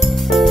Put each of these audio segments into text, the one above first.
you.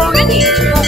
我跟你说。